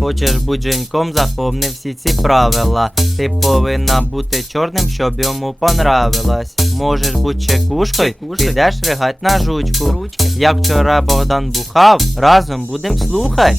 Хочеш бути женьком, запомни всі ці правила. Ти повинна бути чорним, щоб йому понравилось. Можеш бути чекушкою, підеш ригать на жучку. Ручки. Як вчора Богдан бухав, разом будем слухать.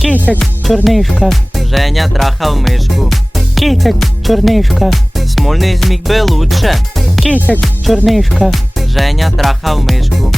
Кітик, чорнишка, Женя трахав мишку. кітик, чорнишка, Смольний зміг би лучше. кітик, чорнишка, Женя трахав мишку.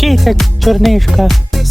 кітик, чорнишка,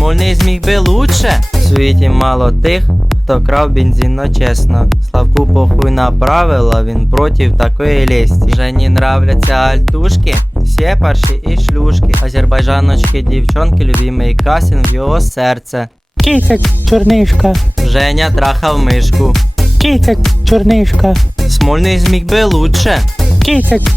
Смольний зміг би лучше. В світі мало тих, хто крав бензин чесно. Славку похуй на правила, він проти такої лесті. Жені нравляться альтушки, всі парші і шлюшки. Азербайджаночки, дівчонки, любимий касін в його серце. кітик, чорнишка, Женя трахав мишку. кітик, чорнишка, Смольний зміг би лучше. кітик,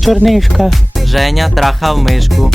чорнишка, Женя трахав мишку.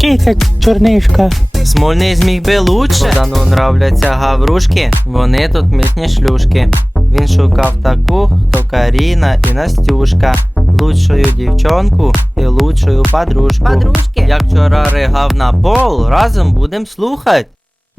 кітик, чорнишка, Смольний зміг би лучше. Богдану нравляться гаврушки, вони тут місні шлюшки. Він шукав таку, хто Каріна і Настюшка. Лучшою дівчонку і лучшою подружку. Подружки. Як вчора ригав на пол, разом будем слухать.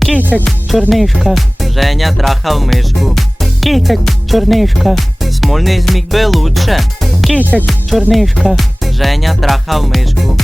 кітик, чорнишка, Женя трахав мишку. кітик, чорнишка, Смольний зміг би лучше. кітик, чорнишка, Женя трахав мишку.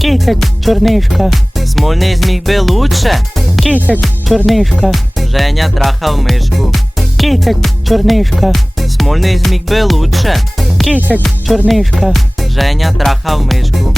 кітик, чорнишка, Смольний зміг би лучше. кітик, чорнишка, Женя трахав мишку. кітик, чорнишка, Смольний зміг би лучше. кітик, чорнишка, Женя трахав мишку.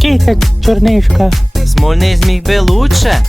кітик, чорнишка, Смольний зміг би лучше.